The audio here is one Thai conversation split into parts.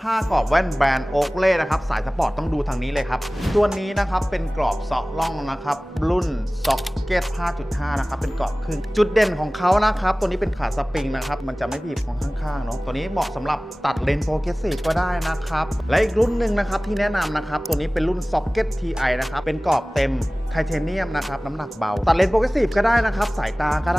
ผ้ากรอบแว่นแบรนด์โอ๊กเล่นะครับสายสปอร์ตต้องดูทางนี้เลยครับ ตัวนี้นะครับเป็นกรอบเซาะล่องนะครับ รุ่นซ็อกเก็ต5.5 นะครับ เป็นกรอบครึ่งจุดเด่นของเขานะครับ ตัวนี้เป็นขาสปริงนะครับ มันจะไม่บีบของข้างๆเนาะตัวนี้เหมาะสำหรับตัดเลนส์โฟกัสซีก็ได้นะครับ และอีกรุ่นหนึ่งนะครับที่แนะนำนะครับ ตัวนี้เป็นรุ่น Socket TI นะครับเป็นกรอบเต็ม ไทเทเนียมนะครับน้ำหนักเบา ตัดเลนส์โฟกัสซีฟก็ได้นะครับ สายตาก็ไ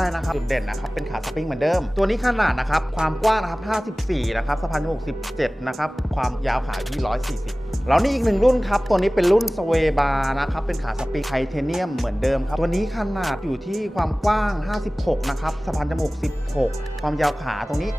ด้นะครับ จุดเด่นนะครับ เป็นขาสปริงเหมือนเดิม ตัวนี้ขนาดนะครับ ความกว้างนะครับ 54 นะครับสะพาน67 นะครับ ความยาวขาที่ 140แล้วนี่อีกหนึ่งรุ่นครับ ตัวนี้เป็นรุ่นสเวบาร์นะครับ เป็นขาสปริงไทเทเนียมเหมือนเดิมครับ ตัวนี้ขนาดอยู่ที่ความกว้าง 56 นะครับสะพานจมูก 16 ความยาวขาตรงนี้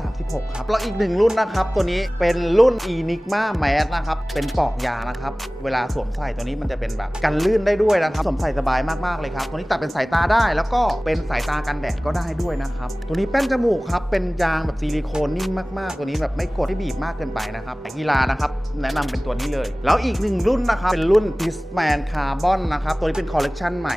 136 ครับ แล้วอีกหนึ่งรุ่นนะครับ ตัวนี้เป็นรุ่น Enigma Max นะครับ เป็นปลอกยานะครับ เวลาสวมใส่ตัวนี้มันจะเป็นแบบกันลื่นได้ด้วยนะครับสวมใส่สบายมากๆเลยครับตัวนี้ตัดเป็นสายตาได้ แล้วก็เป็นสายตากันแดดก็ได้ด้วยนะครับตัวนี้แป้นจมูกครับเป็นยางแบบซิลิโคนนิ่มมากๆ ตัวนี้แบบไม่กดให้บีบมากเกินไปนะครับแต่กีฬานะครับแนะนำเป็นตัวนี้เลย แล้วอีกหนึ่งรุ่นนะครับเป็นรุ่น p i s m a n Carbon นะครับตัวนี้เป็นคอลเลกชันใหม่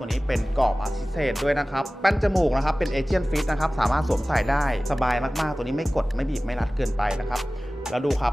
ตัวนี้เป็นกรอบอาซิเซตด้วยนะครับแป้นจมูกนะครับเป็นเอเชียนฟิตนะครับสามารถสวมใส่ได้สบายมากๆ ตัวนี้ไม่กดไม่บีบไม่รัดเกินไปนะครับแล้วดูครับ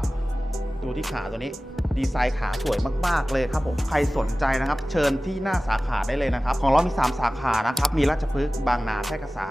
ดูที่ขาตัวนี้ ดีไซน์ขาสวยมาก ๆ เลยครับผมใครสนใจนะครับ เชิญที่หน้าสาขาได้เลยนะครับ ของเรามี 3 สาขานะครับ มีราชพฤกษ์บางนาแพร่กษา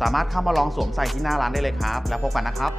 สามารถเข้ามาลองสวมใส่ที่หน้าร้านได้เลยครับ แล้วพบกันนะครับ